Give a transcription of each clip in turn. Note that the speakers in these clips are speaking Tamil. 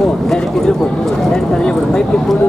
ಹೋಗ್ಬೇಕು ಡೈರೆಕ್ಟ್ ಇದ್ರೆ ಹೋಗ್ಬೋದು ಡೈರೆಕ್ಟ್ ಅದರಲ್ಲಿ ಬಿಡು ಪೈಪ್ ಇಟ್ಕೊಂಡು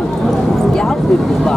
ಯಾವ್ದು ಬೇಕು ತುಂಬಾ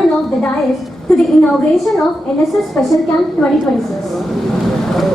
On of the dais to the inauguration of NSS Special Camp 2026.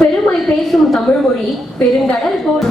பெருமை பேசும் தமிழ் மொழி பெருங்கடல் போல்.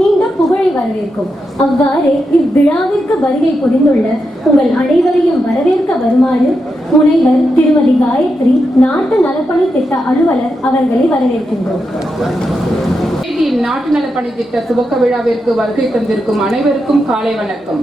நீண்ட புகழை வரவேற்கும். அவ்வாறு இவ்விழாவிற்கு வருகை புரிந்துள்ள உங்கள் அனைவரையும் வரவேற்க வருமாறு முனைவர் திருமதி காயத்ரி நாட்டு நலப்பணி திட்ட அலுவலர் அவர்களை வரவேற்கின்றோம். செய்தியின் நாட்டு நலப்பணி திட்ட துவக்க விழாவிற்கு வருகை தந்திருக்கும் அனைவருக்கும் காலை வணக்கம்.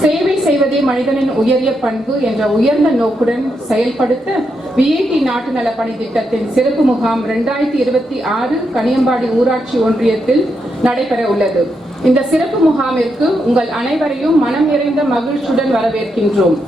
சேவை செய்வதே மனிதனின் உயரிய பண்பு என்ற உயர்ந்த நோக்குடன் செயல்படுத்த விஐடி நாட்டு நலப்பணி திட்டத்தின் சிறப்பு முகாம் இரண்டாயிரத்தி இருபத்தி ஆறு கனியம்பாடி ஊராட்சி ஒன்றியத்தில் நடைபெற உள்ளது. இந்த சிறப்பு முகாமிற்கு உங்கள் அனைவரையும் மனம் நிறைந்த மகிழ்ச்சியுடன் வரவேற்கின்றோம்.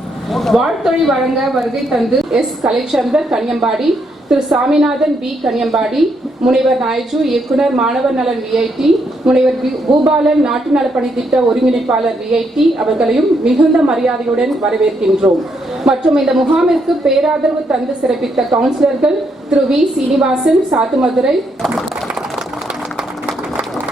வாழ்த்தொழி வழங்க வருகை தந்து எஸ் கலைச்சந்தர் கனியம்பாடி திரு சாமிநாதன் பி. கன்னியம்பாடி முனைவர் நாயஜு இயக்குனர் மாணவர் நலன் விஐடி முனைவர் பூபாலன் நாட்டு நலப்பணி திட்ட ஒருங்கிணைப்பாளர் விஐடி அவர்களையும் மிகுந்த மரியாதையுடன் வரவேற்கின்றோம். மற்றும் இந்த முகாமிற்கு பேராதரவு தந்து சிறப்பித்த கவுன்சிலர்கள் திரு வி. சீனிவாசன் சாத்துமதுரை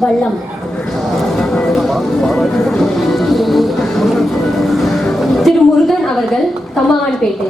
வல்லம் வள்ளம். திரு முருகன் அவர்கள் தம்மாவான்பேட்டை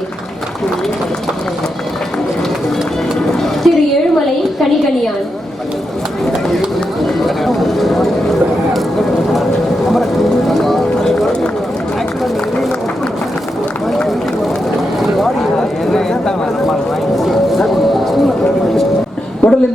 திரு ஏழுமலை கனிகனியான்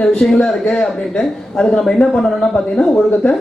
இந்த விஷயங்கள்லாம் இருக்கு அப்படின்ட்டு அதுக்கு நம்ம என்ன பண்ணணும்னா பார்த்தீங்கன்னா ஒழுக்கத்தை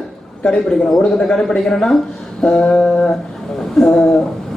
கடைபிடிக்கணும் ஒழுக்கத்தை கடைபிடிக்கணும்னா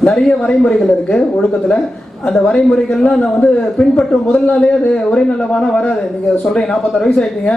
நிறைய வரைமுறைகள் இருக்கு ஒழுக்கத்தில். அந்த வரைமுறைகள்லாம் நான் வந்து பின்பற்றும் முதல் நாளே அது ஒரே நல்லவான வராது. நீங்கள் சொல்கிறீங்க நாற்பத்தாறு வயசு ஆகிட்டீங்க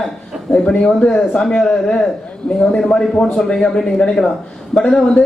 இப்போ நீங்கள் வந்து சாமியார் நீங்கள் வந்து இந்த மாதிரி போன்னு சொல்கிறீங்க அப்படின்னு நீங்கள் நினைக்கலாம். பட் ஆனால் வந்து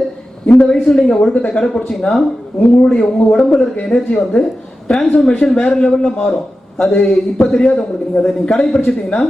இந்த வயசில் நீங்கள் ஒழுக்கத்தை கடைப்பிடிச்சீங்கன்னா உங்களுடைய உங்கள் உடம்புல இருக்க எனர்ஜி வந்து டிரான்ஸ்ஃபர்மேஷன் வேறு லெவலில் மாறும். அது இப்போ தெரியாது உங்களுக்கு. நீங்கள் அதை நீங்கள் கடைப்பிடிச்சிட்டிங்கன்னா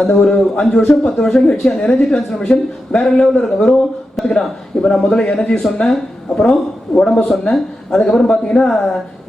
அந்த ஒரு அஞ்சு வருஷம் பத்து வருஷம் கழிச்சு அந்த எனர்ஜி டிரான்ஸ்ஃபர்மேஷன் வேற லெவலில் இருக்கும் வெறும் பார்த்துக்கலாம் இப்போ நான் முதல்ல எனர்ஜி சொன்னேன் அப்புறம் உடம்ப சொன்னேன். அதுக்கப்புறம் பார்த்தீங்கன்னா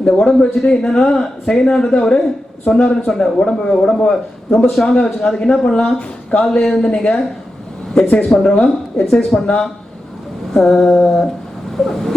இந்த உடம்பு வச்சுட்டு என்னென்னா செய்யணுன்றது அவர் சொன்னாருன்னு சொன்னேன். உடம்பு உடம்பு ரொம்ப ஸ்ட்ராங்காக வச்சுங்க அதுக்கு என்ன பண்ணலாம்? காலையில இருந்து நீங்கள் எக்ஸசைஸ் பண்ணுறவங்க எக்ஸசைஸ் பண்ணால்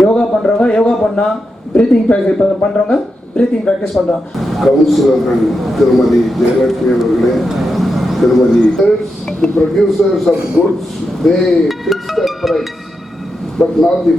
யோகா பண்ணுறவங்க யோகா பண்ணால் ப்ரீத்திங் ப்ராக்டிஸ் பண்ணுறவங்க பிரீத்திங் ப்ராக்டிஸ் பண்ணுறோம் கவுன்சிலர்கள் திருமதி ஜெயலட்சுமி அவர்களே திருமதி the producers of goods they fix the price but not the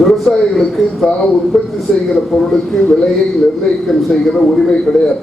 விவசாயிகளுக்கு தாம் உற்பத்தி செய்கிற பொருளுக்கு விலையை நிர்ணயிக்கம் செய்கிற உரிமை கிடையாது.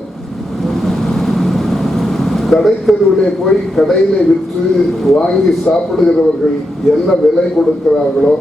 கடைத்தெருவிலே போய் கடையில விற்று வாங்கி சாப்பிடுகிறவர்கள் என்ன விலை கொடுக்கிறார்களோ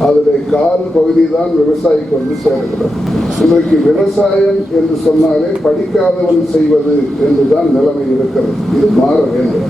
அதில் கால் பகுதி தான் விவசாயிக்கு வந்து சேருகிறது இன்றைக்கு விவசாயம் என்று சொன்னாலே படிக்காதவன் செய்வது என்றுதான் நிலைமை இருக்கிறது இது மாற வேண்டும்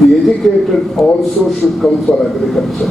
The educated also should come for agriculture.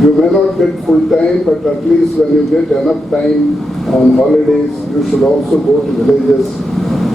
You may not get full time, but at least when you get enough time on holidays, you should also go to villages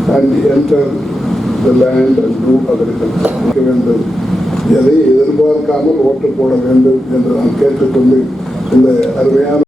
and enter the land and do agriculture. இருக்க வேண்டும் எதை எதிர்பார்க்காமல் ஓட்டு போட வேண்டும் என்று நான் கேட்டுக்கொண்டு இந்த அருமையான